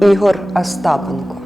Ігор Остапенко.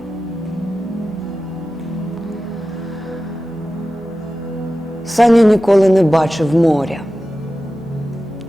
Саня ніколи не бачив моря.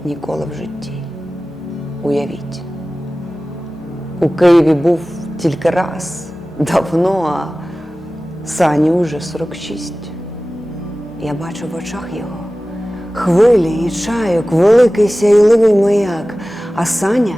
Ніколи в житті. Уявіть. У Києві був тільки раз, давно, а Сані уже 46. Я бачу в очах його хвилі і чайок, великий сяйливий маяк, а Саня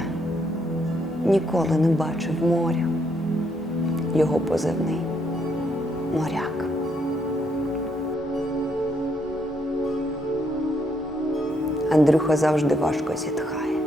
ніколи не бачив моря. Його позивний моряк. Андрюха завжди важко зітхає.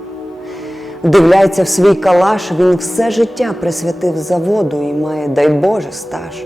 Вдивляється в свій калаш, він все життя присвятив заводу і має, дай Боже, стаж.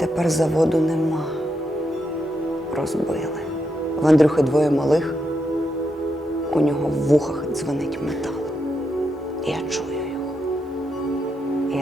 Тепер заводу нема. Розбили. В Андрюхи двоє малих. У нього в вухах дзвонить метал. Я чую його.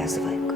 Я звик.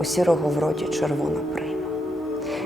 У сірого в роті червона прийма.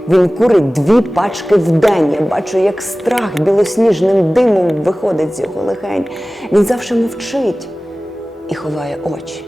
Він курить дві пачки в день. Я бачу, як страх білосніжним димом виходить з його легень. Він завжди мовчить і ховає очі.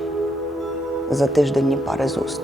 За тиждень пари з уст.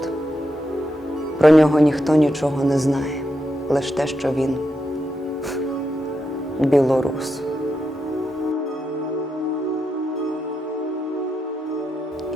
Про нього ніхто нічого не знає, лише те, що він білорус.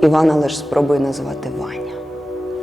Івана лиш спробує назвати Ваня.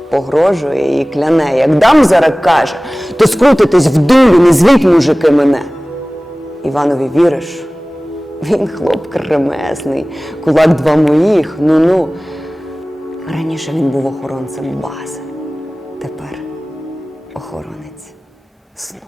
Погрожує і кляне, як дам зараз каже, то скрутитесь в дулю, не звіть мужики мене. Іванові віриш? Він хлоп кремезний, кулак два моїх, ну-ну. Раніше він був охоронцем бази, тепер охоронець сну.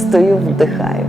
Стою, вдихаю.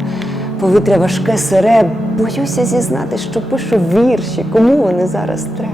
Повітря важке, сире, боюся зізнати, що пишу вірші, кому вони зараз треба.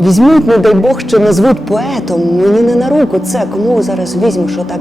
Візьмуть, не дай Бог, що назвуть поетом, мені не на руку це, кому зараз візьмеш отак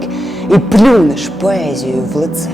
і плюнеш поезію в лице.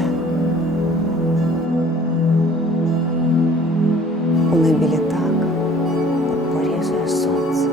У небі літак порізує сонце.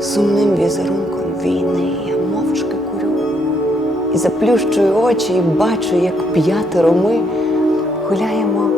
Сумним візерунком війни я мовчки. І заплющую очі і бачу, як п'ятеро ми гуляємо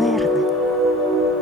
мирним,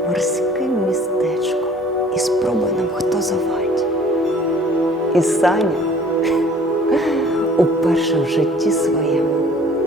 морським містечком і спробує нам хто завадь. І Саня уперше в житті своєму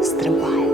стрибає.